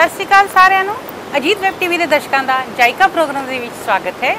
ਸਤਿ ਸ਼੍ਰੀ ਅਕਾਲ ਸਾਰਿਆਂ ਨੂੰ। ਅਜੀਤ ਵੈਬ ਟੀਵੀ ਦੇ ਦਰਸ਼ਕਾਂ ਦਾ ਜਾਇਕਾ ਪ੍ਰੋਗਰਾਮ ਦੇ ਵਿੱਚ ਸਵਾਗਤ ਹੈ।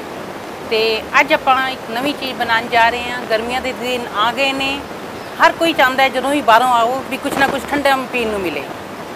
ਤੇ ਅੱਜ ਆਪਾਂ ਇੱਕ ਨਵੀਂ ਚੀਜ਼ ਬਣਾਉਣ ਜਾ ਰਹੇ ਹਾਂ। ਗਰਮੀਆਂ ਦੇ ਦਿਨ ਆ ਗਏ ਨੇ। ਹਰ ਕੋਈ ਚਾਹੁੰਦਾ ਹੈ ਜਦੋਂ ਵੀ ਬਾਹਰੋਂ ਆਓ ਵੀ ਕੁਝ ਨਾ ਕੁਝ ਠੰਡਾ ਪੀਣ ਨੂੰ ਮਿਲੇ।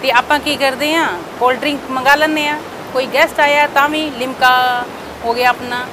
ਤੇ ਆਪਾਂ ਕੀ ਕਰਦੇ ਹਾਂ? ਕੋਲਡ ਡਰਿੰਕ ਮੰਗਾ ਲੈਂਦੇ ਹਾਂ। ਕੋਈ ਗੈਸਟ ਆਇਆ ਤਾਂ ਵੀ ਲਿਮਕਾ ਹੋ ਗਿਆ ਆਪਣਾ,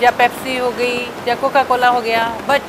ਜਾਂ ਪੈਪਸੀ ਹੋ ਗਈ, ਜਾਂ ਕੋਕਾ ਕੋਲਾ ਹੋ ਗਿਆ। ਬਟ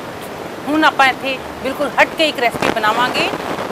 ਹੁਣ ਆਪਾਂ ਇੱਥੇ ਬਿਲਕੁਲ ਹਟ ਕੇ ਇੱਕ ਰੈਸਪੀ ਬਣਾਵਾਂਗੇ।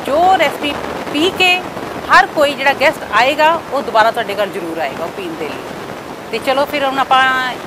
ਜੋ ਰੈਸਪੀ ਪੀ ਕੇ ਹਰ ਕੋਈ ਜਿਹੜਾ ਗੈਸਟ ਆਏਗਾ, ਉਹ ਦੁਬਾਰਾ ਤੁਹਾਡੇ ਘਰ ਜ਼ਰੂਰ ਆਏਗਾ ਉਹ ਪੀਣ ਦੇ ਲਈ। ਤੇ ਚਲੋ ਫਿਰ ਹੁਣ ਆਪਾਂ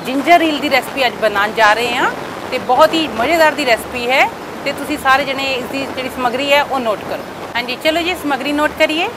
ਜਿੰਜਰ ਹੀਲ ਦੀ ਰੈਸਪੀ ਅੱਜ ਬਣਾਉਣ ਜਾ ਰਹੇ ਹਾਂ ਤੇ ਬਹੁਤ ਹੀ ਮਜ਼ੇਦਾਰ ਦੀ ਰੈਸਪੀ ਹੈ ਤੇ ਤੁਸੀਂ ਸਾਰੇ ਜਣੇ ਇਸ ਦੀ ਜਿਹੜੀ ਸਮਗਰੀ ਹੈ, ਉਹ ਨੋਟ ਕਰੋ। ਹਾਂਜੀ, ਚਲੋ ਜੀ, ਸਮਗਰੀ ਨੋਟ ਕਰੀਏ।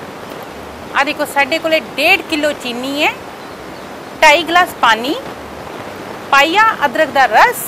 ਆ ਦੇਖੋ, ਸਾਡੇ ਕੋਲੇ 1.5 ਕਿਲੋ ਚੀਨੀ ਹੈ 2.5 ਗਲਾਸ ਪਾਣੀ ਪਾਈਆ ਅਦਰਕ ਦਾ ਰਸ,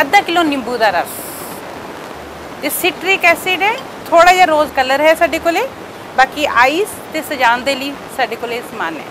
ਅੱਧਾ ਕਿਲੋ ਨਿੰਬੂ ਦਾ ਰਸ। ਤੇ ਸਿਟ੍ਰਿਕ ਐਸਿਡ ਹੈ ਥੋੜਾ ਜਿਹਾ ਰੋਜ਼ ਕਲਰ ਹੈ ਸਾਡੇ ਕੋਲੇ। ਬਾਕੀ ਆਈਸ ਤੇ ਸਜਾਉਣ ਦੇ ਲਈ ਸਾਡੇ ਕੋਲ ਇਹ ਸਮਾਨ ਹੈ।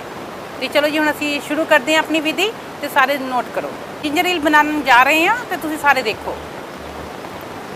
ਤੇ ਚਲੋ ਜੀ, ਹੁਣ ਅਸੀਂ ਸ਼ੁਰੂ ਕਰਦੇ ਹਾਂ ਆਪਣੀ ਵਿਧੀ ਤੇ ਸਾਰੇ ਨੋਟ ਕਰੋ। ਜਿੰਜਰ ਹੀਲ ਬਣਾਉਣ ਜਾ ਰਹੇ ਹਾਂ ਤੇ ਤੁਸੀਂ ਸਾਰੇ ਦੇਖੋ।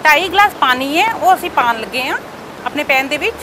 2.5 ਗਲਾਸ ਪਾਣੀ ਹੈ, ਉਹ ਅਸੀਂ ਪਾਣ ਲੱਗੇ ਹਾਂ ਆਪਣੇ ਪੈਨ ਦੇ ਵਿੱਚ।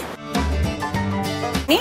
ਨਹੀਂ।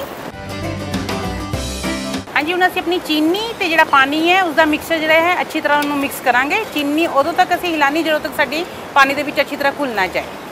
ਹਾਂਜੀ, ਹੁਣ ਅਸੀਂ ਆਪਣੀ ਚੀਨੀ ਤੇ ਜਿਹੜਾ ਪਾਣੀ ਹੈ ਉਸ ਦਾ ਮਿਕਸਚਰ ਜਿਹੜਾ ਹੈ, ਅੱਛੀ ਤਰ੍ਹਾਂ ਉਹਨੂੰ ਮਿਕਸ ਕਰਾਂਗੇ। ਚੀਨੀ ਉਦੋਂ ਤੱਕ ਅਸੀਂ ਹਿਲਾਣੀ ਜਦੋਂ ਤੱਕ ਸਾਡੀ ਪਾਣੀ ਦੇ ਵਿੱਚ ਅੱਛੀ ਤਰ੍ਹਾਂ ਘੁਲ ਨਾ ਜਾਏ।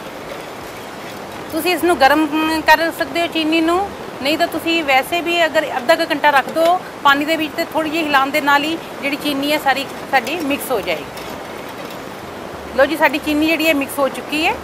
ਤੁਸੀਂ ਇਸ ਨੂੰ ਗਰਮ ਕਰ ਸਕਦੇ ਹੋ ਚੀਨੀ ਨੂੰ। ਨਹੀਂ ਤਾਂ ਤੁਸੀਂ ਵੈਸੇ ਵੀ ਅਗਰ ਅੱਧਾ ਕੁ ਘੰਟਾ ਰੱਖ ਦਿਓ ਪਾਣੀ ਦੇ ਵਿੱਚ ਤੇ ਥੋੜੀ ਜਿਹੀ ਹਿਲਾਉਣ ਦੇ ਨਾਲ ਹੀ ਜਿਹੜੀ ਚੀਨੀ ਹੈ ਸਾਰੀ ਸਾਡੀ ਮਿਕਸ ਹੋ ਜਾਏਗੀ। ਲੋ ਜੀ, ਸਾਡੀ ਚੀਨੀ ਜਿਹੜੀ ਹੈ ਮਿਕਸ ਹੋ ਚੁੱਕੀ ਹੈ।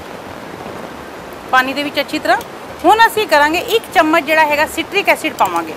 ਪਾਣੀ ਦੇ ਵਿੱਚ ਅੱਛੀ ਤਰ੍ਹਾਂ। ਹੁਣ ਅਸੀਂ ਕਰਾਂਗੇ ਇੱਕ ਚਮਚ ਜਿਹੜਾ ਹੈਗਾ ਸਿਟ੍ਰਿਕ ਐਸਿਡ ਪਾਵਾਂਗੇ।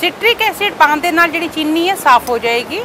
ਸਿਟ੍ਰਿਕ ਐਸਿਡ ਪਾਉਣ ਦੇ ਨਾਲ ਜਿਹੜੀ ਚੀਨੀ ਹੈ ਸਾਫ਼ ਹੋ ਜਾਏਗੀ।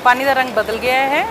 ਪਾਣੀ ਦਾ ਰੰਗ ਬਦਲ ਗਿਆ ਹੈ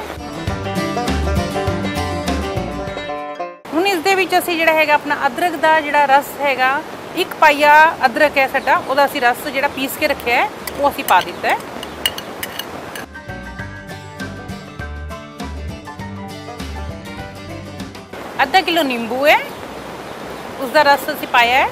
ਹੁਣ ਇਸ ਦੇ ਵਿੱਚ ਅਸੀਂ ਜਿਹੜਾ ਹੈਗਾ ਆਪਣਾ ਅਦਰਕ ਦਾ ਜਿਹੜਾ ਰਸ ਹੈਗਾ ਇੱਕ ਪਾਈਆ ਅਦਰਕ ਹੈ ਸਾਡਾ ਉਹਦਾ ਅਸੀਂ ਰਸ ਜਿਹੜਾ ਪੀਸ ਕੇ ਰੱਖਿਆ ਹੈ ਉਹ ਅਸੀਂ ਪਾ ਦਿੱਤਾ ਹੈ ਅੱਧਾ ਕਿਲੋ ਨਿੰਬੂ ਹੈ ਉਸ ਦਾ ਰਸ ਅਸੀਂ ਪਾਇਆ ਹੈ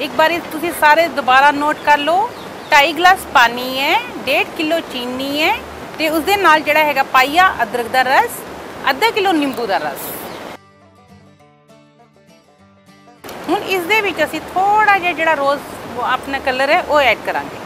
ਇੱਕ ਵਾਰੀ ਤੁਸੀਂ ਸਾਰੇ ਦੁਬਾਰਾ ਨੋਟ ਕਰ ਲਓ 2.5 ਗਲਾਸ ਪਾਣੀ ਹੈ 1.5 ਕਿਲੋ ਚੀਨੀ ਹੈ ਤੇ ਉਸ ਦੇ ਨਾਲ ਜਿਹੜਾ ਹੈਗਾ ਪਾਈਆ ਅਦਰਕ ਦਾ ਰਸ, ਅੱਧਾ ਕਿਲੋ ਨਿੰਬੂ ਦਾ ਰਸ। ਹੁਣ ਇਸ ਦੇ ਵਿੱਚ ਅਸੀਂ ਥੋੜਾ ਜਿਹਾ ਜਿਹੜਾ ਰੋਜ਼ ਆਪਣਾ ਕਲਰ ਹੈ, ਉਹ ਐਡ ਕਰਾਂਗੇ।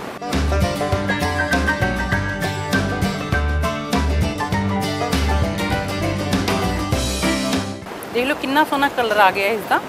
ਦੇਖ ਲਓ ਕਿੰਨਾ ਸੋਹਣਾ ਕਲਰ ਆ ਗਿਆ ਇਸ ਦਾ।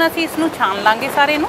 ਹੁਣ ਅਸੀਂ ਇਸ ਨੂੰ ਛਾਣ ਲਾਂਗੇ ਸਾਰੇ ਨੂੰ।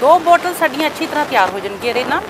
ਦੋ ਬੋਟਲ ਸਾਡੀਆਂ ਅੱਛੀ ਤਰ੍ਹਾਂ ਤਿਆਰ ਹੋ ਜਾਣਗੀਆਂ ਇਹਦੇ ਨਾਲ।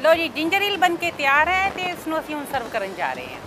ਲੋ ਜੀ ਜਿੰਜਰ ਹੀਲ ਬਣ ਕੇ ਤਿਆਰ ਹੈ ਤੇ ਇਸ ਨੂੰ ਅਸੀਂ ਹੁਣ ਸਰਵ ਕਰਨ ਜਾ ਰਹੇ ਹਾਂ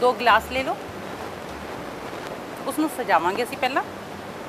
ਦੋ ਗਲਾਸ ਲੈ ਲਓ ਉਸ ਨੂੰ ਸਜਾਵਾਂਗੇ ਅਸੀਂ ਪਹਿਲਾਂ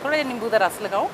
ਥੋੜਾ ਜਿਹਾ ਨਿੰਬੂ ਦਾ ਰਸ ਲਗਾਓ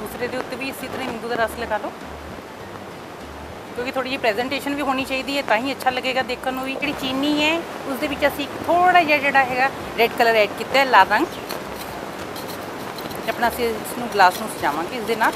ਦੂਸਰੇ ਦੇ ਉੱਤੇ ਵੀ ਇਸੇ ਤਰ੍ਹਾਂ ਨਿੰਬੂ ਦਾ ਰਸ ਲਗਾ ਲਓ ਕਿਉਂਕਿ ਥੋੜੀ ਜਿਹੀ ਪ੍ਰੈਜੈਂਟੇਸ਼ਨ ਵੀ ਹੋਣੀ ਚਾਹੀਦੀ ਹੈ ਤਾਂ ਹੀ ਅੱਛਾ ਲੱਗੇਗਾ ਦੇਖਣ ਨੂੰ ਵੀ ਜਿਹੜੀ ਚੀਨੀ ਹੈ ਉਸ ਦੇ ਵਿੱਚ ਅਸੀਂ ਥੋੜਾ ਜਿਹਾ ਜਿਹੜਾ ਹੈਗਾ ਰੈੱਡ ਕਲਰ ਐਡ ਕੀਤਾ ਹੈ ਲਾਲ ਰੰਗ ਆਪਣਾ ਅਸੀਂ ਇਸ ਨੂੰ ਗਲਾਸ ਨੂੰ ਸਜਾਵਾਂਗੇ ਇਸ ਦੇ ਨਾਲ।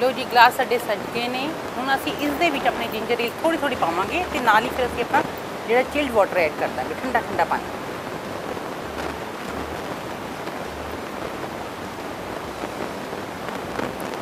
ਲੋ ਜੀ, ਗਲਾਸ ਸਾਡੇ ਸੱਜ ਗਏ ਨੇ। ਹੁਣ ਅਸੀਂ ਇਸ ਦੇ ਵਿੱਚ ਆਪਣੇ ਜਿੰਜਰ ਹੀਲ ਥੋੜੀ ਥੋੜੀ ਪਾਵਾਂਗੇ ਤੇ ਨਾਲ ਹੀ ਫਿਰ ਅਸੀਂ ਆਪਣਾ ਜਿਹੜਾ ਚਿਲਡ ਵਾਟਰ ਐਡ ਕਰ ਦਾਂਗੇ, ਠੰਡਾ ਠੰਡਾ ਪਾਣੀ।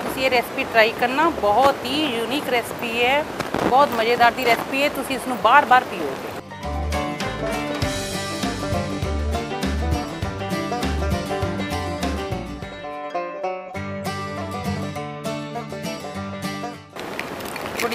ਤੁਸੀਂ ਇਹ ਰੈਸਪੀ ਟਰਾਈ ਕਰਨਾ, ਬਹੁਤ ਹੀ ਯੂਨੀਕ ਰੈਸਪੀ ਹੈ। ਬਹੁਤ ਮਜ਼ੇਦਾਰ ਦੀ ਰੈਸਪੀ ਹੈ। ਤੁਸੀਂ ਇਸ ਨੂੰ ਬਾਰ-ਬਾਰ ਪੀਓਗੇ।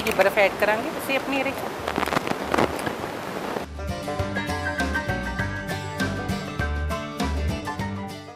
ਥੋੜੀ ਬਰਫ਼ ਐਡ ਕਰਾਂਗੇ, ਤੁਸੀਂ ਆਪਣੀ ਇਹਦੇ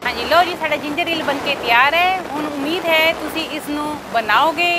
ਹਾਂਜੀ ਲੋ ਜੀ, ਸਾਡਾ ਜਿੰਜਰ ਰੀਲ ਬਣ ਕੇ ਤਿਆਰ ਹੈ। ਹੁਣ ਉਮੀਦ ਹੈ ਤੁਸੀਂ ਇਸ ਨੂੰ ਬਣਾਓਗੇ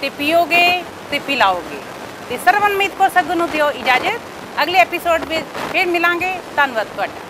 ਤੇ ਪੀਓਗੇ ਤੇ ਪਿਲਾਓਗੇ। ਤੇ ਸਰਵਨਮੀਤ ਕੌਰ ਸਗੂ ਨੂੰ ਦਿਓ ਇਜਾਜ਼ਤ। ਅਗਲੇ ਐਪੀਸੋਡ ਵਿੱਚ ਫਿਰ ਮਿਲਾਂਗੇ। ਧੰਨਵਾਦ ਤੁਹਾਡਾ।